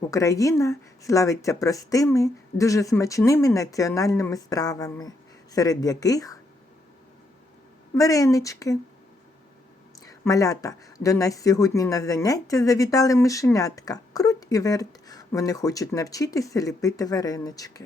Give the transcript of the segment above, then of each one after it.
Україна славиться простими, дуже смачними національними стравами, серед яких варенички. Малята, до нас сьогодні на заняття завітали мишенятка, круть і верть. Вони хочуть навчитися ліпити варенички.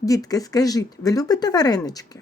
Дітки, скажіть, ви любите варенички?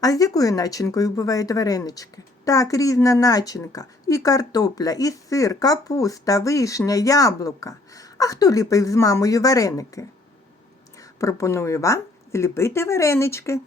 А з якою начинкою бувають варенички? Так, різна начинка. І картопля, і сир, капуста, вишня, яблука. А хто ліпив з мамою вареники? Пропоную вам зліпити варенички.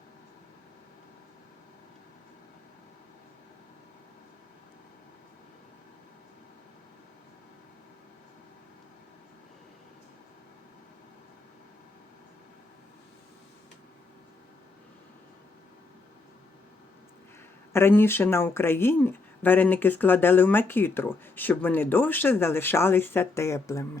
Раніше на Україні вареники складали в макітру, щоб вони довше залишалися теплими.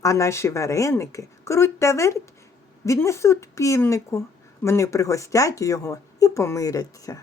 А наші вареники, круть та верть, віднесуть півнику. Вони пригостять його і помиряться.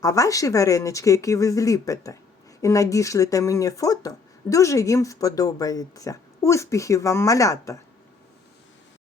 А ваші варенички, які ви зліпите, і надішлете мені фото, дуже їм сподобається. Успіхів вам, малята!